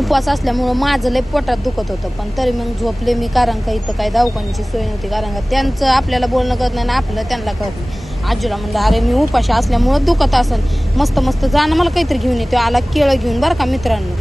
उपवास असल्यामुळं माझं लय पोटात दुखत होतं. पण तरी मग झोपले मी कारण का इथं काही दवाखान्याची सोय नव्हती कारण का त्यांचं आपल्याला बोलणं करत नाही आणि आपलं त्यांना कळत नाही. आजूला म्हणलं अरे मी उपाशी असल्यामुळं दुखत असन. मस्त मस्त जाणं मला काहीतरी घेऊन येतो आला केळं घेऊन बरं का मित्रांनो.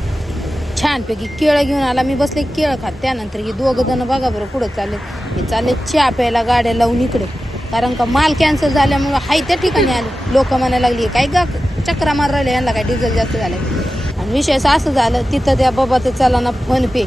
छानपैकी केळं घेऊन आला. मी बसले केळं खात. त्यानंतर ही दोघं जण बघा बरं पुढं चालले. हे चालले चहा प्यायला गाड्या लावून इकडे. कारण का माल कॅन्सल झाल्यामुळं हाय त्या ठिकाणी आले. लोक म्हणायला लागली काय गा चक्रा मार राहिले यांना काय डिझेल जास्त झालं विशेष असं झालं तिथं त्या बाबाचं चला ना फोन पे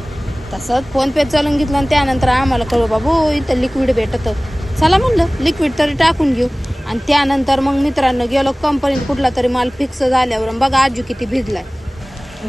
तसंच फोन पे चालून घेतलं आणि त्यानंतर आम्हाला कळू बाबू इथं लिक्विड भेटतं. चला म्हणलं लिक्विड तरी टाकून घेऊ. आणि त्यानंतर मग मित्रांनो गेलो कंपनीत कुठला तरी माल फिक्स झाल्यावर बघा आजू किती भिजलाय.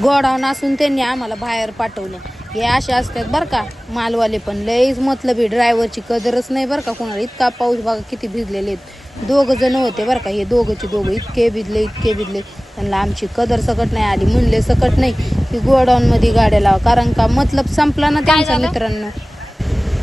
गोडाऊन असून त्यांनी आम्हाला बाहेर पाठवलं. हे असे असतात बरं का मालवाले पण लईच मतलबी ड्रायव्हरची कदरच नाही बरं का कोणाला इतका पाऊस बघा किती भिजलेले आहेत. दोघं जण होते बरं का. हे दोघंचे दोघं इतके भिजले इतके भिजले. त्यांना आमची कदर सकट नाही आली म्हणले सकट नाही. की गोडाऊन मध्ये गाड्या लावा. कारण का मतलब संपला ना त्यांचा मित्रांनो.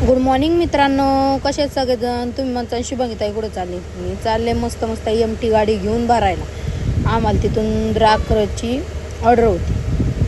गुड मॉर्निंग मित्रांनो. कसे आहेत सगळेजण? तुम्ही म्हणता शुभांगीताई कुठे चालले? मी चालले मस्त मस्त एम टी गाडी घेऊन भरायला. आम्हाला तिथून द्राक्षची ऑर्डर होती.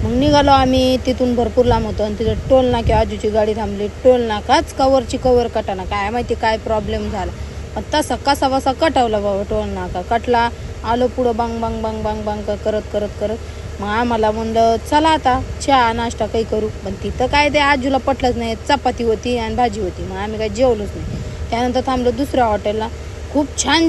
मग निघालो आम्ही तिथून भरपूर लांब होतो आणि तिथं टोल नाके आजूची गाडी थांबली. टोल नाकाच कवरची कवर कटाना. काय माहिती काय प्रॉब्लेम झाला. पण तसा कसा बसा कटावला बाबा टोल नाका. कटला आलो पुढं बांग बांग बांग बांग बांग करत करत करत. मग आम्हाला म्हणलं चला आता चहा नाश्ता काही करू. पण तिथं काय ते आजूला पटलंच नाही चपाती होती आणि भाजी होती. मग आम्ही काय जेवलोच नाही. त्यानंतर थांबलो दुसऱ्या हॉटेलला. खूप छान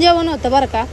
जेवण होतं बरं का.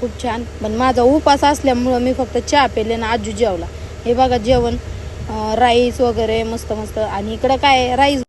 खूप छान. पण माझा उपास असल्यामुळं मी फक्त चहा पेले ना आजू जेवला. हे बघा जेवण राईस वगैरे मस्त मस्त. आणि इकडं काय राईस?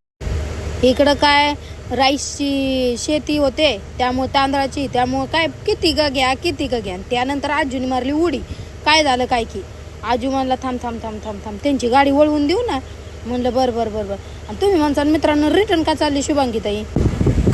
इकडं काय राईसची शेती होते त्यामुळे तांदळाची त्यामुळं काय किती ग घ्या किती ग घ्या. आणि त्यानंतर आजूनी मारली उडी. काय झालं काय की? आजू म्हणला थांब थांब थांब थांब थांब त्यांची गाडी वळवून देऊ ना. म्हणलं बरं बरं बरं बरं. आणि तुम्ही म्हणसान मित्रांनो रिटर्न का चालली शुभांगीताई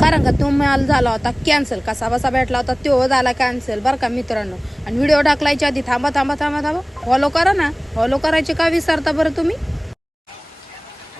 कारण का तुम्ही आल झाला होता कॅन्सल कसा बसा भेटला होता तो झाला कॅन्सल बरं का मित्रांनो. आणि व्हिडिओ टाकलायच्या आधी थांबा थांबा थांबा थांबा फॉलो करा ना. फॉलो करायचे का विसरता बरं तुम्ही?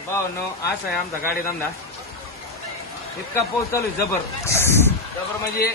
भाऊ असं आहे आमचा गाडी धंदा इतका पाऊस चालू आहे जबर. जबर म्हणजे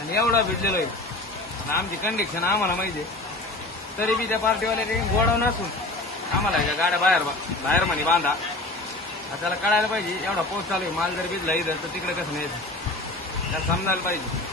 आणि एवढा भेटलेलो आहे. आणि आमची कंडिक्शन आम्हाला माहिती आहे. तरी बी त्या पार्टीवाल्याने गोडाव नसून आम्हाला का गाड्या बाहेर बाहेर म्हणे बांधा. त्याला कळायला पाहिजे एवढा पाऊस चालू आहे माल जर भिजला इथं तर तिकडे कसं नाही त्याला समजायला पाहिजे.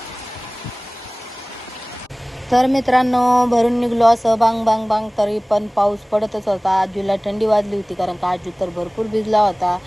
तर मित्रांनो भरून निघलो असं बांग बांग बांग तरी पण पाऊस पडतच होता. आजूला थंडी वाजली होती कारण का आजू तर भरपूर भिजला होता.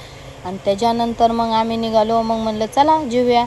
आणि त्याच्यानंतर मग आम्ही निघालो मग म्हणलं चला जेवूया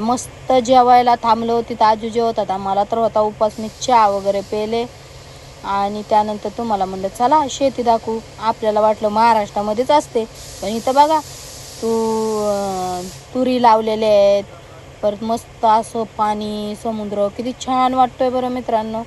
मस्त जेवायला थांबलो तिथं आजू जेवत होता. मला तर होता उपास मी चहा वगैरे पेले. आणि त्यानंतर तुम्हाला म्हणलं चला शेती दाखवू. आपल्याला वाटलं महाराष्ट्रामध्येच असते. पण इथं बघा तू तुरी लावलेले आहेत. परत मस्त असं पाणी समुद्र किती छान वाटतोय बरं मित्रांनो.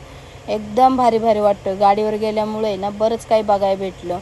एकदम भारी भारी वाटतोय. गाडीवर गेल्यामुळे ना बरंच काही बघायला भेटलं.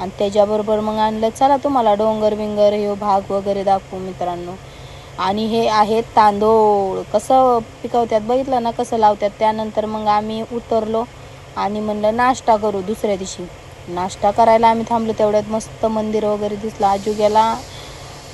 आणि त्याच्याबरोबर मग आणलं चला तुम्हाला डोंगर बिंगर हे भाग वगैरे दाखवू मित्रांनो. आणि हे आहेत तांदूळ. कसं पिकवतात बघितलं ना कसं लावतात? त्यानंतर मग आम्ही उतरलो आणि म्हणलं नाश्ता करू दुसऱ्या दिवशी. नाश्ता करायला आम्ही थांबलो तेवढ्यात मस्त मंदिर वगैरे दिसलं. आजू गेला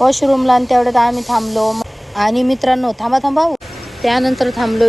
वॉशरूमला आणि तेवढ्यात आम्ही थांबलो. आणि मित्रांनो थांबा थांबा. त्यानंतर थांबलो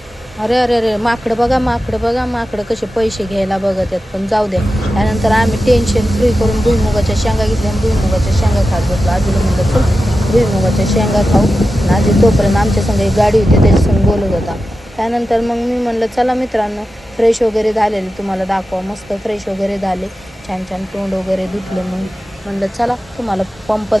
अरे अरे अरे माकडं बघा माकडं बघा माकडं कसे पैसे घ्यायला बघत आहेत. पण जाऊ द्या त्यानंतर आम्ही टेन्शन फ्री करून भुईमुगाच्या शेंगा घेतल्या भुईमुगाच्या शेंगा खात बसलो. आजीला म्हणलं चल भुईमुगाच्या शेंगा खाऊ. आणि आजी तोपर्यंत आमच्या संग एक गाडी होती त्याच्यासंग बोलत होता. त्यानंतर मग मी म्हणलं चला मित्रांनो फ्रेश वगैरे झालेले तुम्हाला दाखवा. मस्त फ्रेश वगैरे झाले. छान छान तोंड वगैरे धुतलं मग. म्हणलं चला तुम्हाला पंपत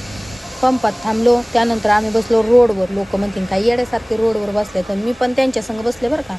पंपात थांबलो त्यानंतर आम्ही बसलो रोडवर. लोक म्हणतील काही येड्यासारखे रोडवर बसले? तर मी पण त्यांच्या संग बसले बरं का.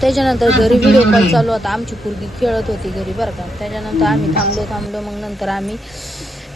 त्याच्यानंतर घरी व्हिडिओ कॉल चालू होता. आमची पोरगी खेळत होती घरी बरं का. त्याच्यानंतर आम्ही थांबलो थांबलो. मग नंतर आम्ही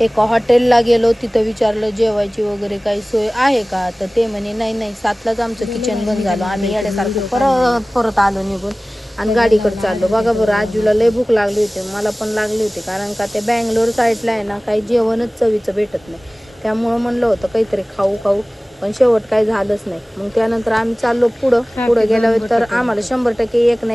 एका हॉटेलला गेलो. तिथं विचारलं जेवायची वगैरे काही सोय आहे का? तर ते म्हणे नाही नाही. सातलाच आमचं किचन बंद झालं. आम्ही येड्यासारखं परत परत आलो निघून आणि गाडीकडे चाललो. बघा बरं आजूला लय भूक लागली होती. मला पण लागली होती. कारण का ते बँगलोर साईडला आहे ना काही जेवणच चवीचं भेटत नाही. त्यामुळं म्हणलं होतं काहीतरी खाऊ खाऊ. पण शेवट काही झालंच नाही. मग त्यानंतर आम्ही चाललो पुढं. पुढं गेल्यावर तर आम्हाला शंभर टक्के एक ना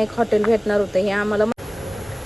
एक हॉटेल भेटणार होतं. हे आम्हाला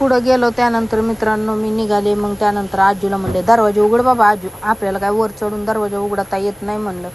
पुढं गेलो त्यानंतर मित्रांनो मी निघाले. मग त्यानंतर आजूला म्हणले दरवाजा उघड बाबा आजू आपल्याला काय वर चढून दरवाजा उघडता येत नाही म्हणलं.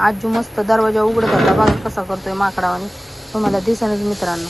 आजू मस्त दरवाजा उघडत होता. बघा कसा करतोय माकडावानी. तुम्हाला दिसेनच मित्रांनो.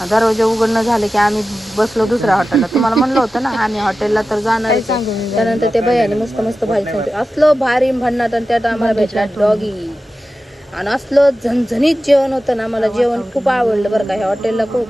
दरवाजा उघडणं झालं की आम्ही बसलो दुसऱ्या हॉटेलला तुम्हाला म्हणलं होतं ना आम्ही हॉटेलला तर जाणार. त्यानंतर ते भैयाने मस्त मस्त भाजी सांगते असलं भारी भन्नाट आणि त्यात आम्हाला भेटला डॉगी. आणि असलं झणझणीत जेवण होतं ना मला जेवण खूप आवडलं बरं का. ह्या हॉटेलला खूप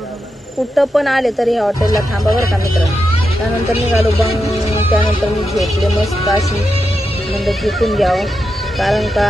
कुठं पण आले तरी ह्या हॉटेलला थांबा बरं का मित्रांनो त्यानंतर निघालो बंग. त्यानंतर मी झोपले मस्त अशी. म्हणलं झोपून घ्यावं. कारण का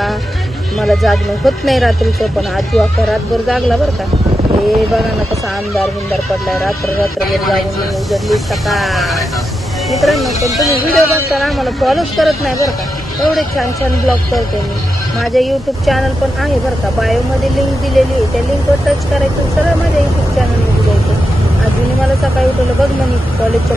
मला जागणं होत नाही रात्रीचं पण आजू अख्खा रातभर जागला बरं का. हे बघा ना कसा अंधार बिंदार पडलाय. रात्र रात्रभर जागून मी उजडली सकाळ. मित्रांनो पण तुम्ही व्हिडिओ बघताना आम्हाला फॉलोच करत नाही बरं का? एवढे छान छान ब्लॉग करते मी. माझ्या युट्यूब चॅनल पण आहे बरं का? बायोमध्ये लिंक दिलेली आहे. त्या लिंकवर टच करायचं सरळ माझ्या युट्यूब चॅनलमध्ये जायचं. अजूनही मला सकाळी उठवलं बघ म्हणे कॉलेजच्या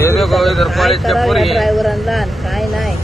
ड्रायव्हरांना काय नाही.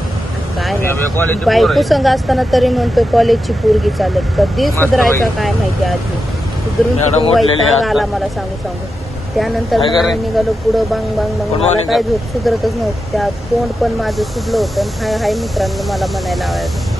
काय नाही. बायको. संघ असताना तरी म्हणतो कॉलेजची पोरगी चालत. कधी सुधारायचा. काय माहिती आधी. वैताग. आला मला सांगू सांगू त्यानंतर मग? आम्ही निघालो पुढं बांग बांग बांग मला काय. झोप सुधरतच नव्हतं त्या तोंड पण माझं सुजलं होतं हाय हाय मित्रांनो मला म्हणायला लावायचं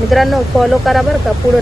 मित्रांनो फॉलो करा बरं का पुढं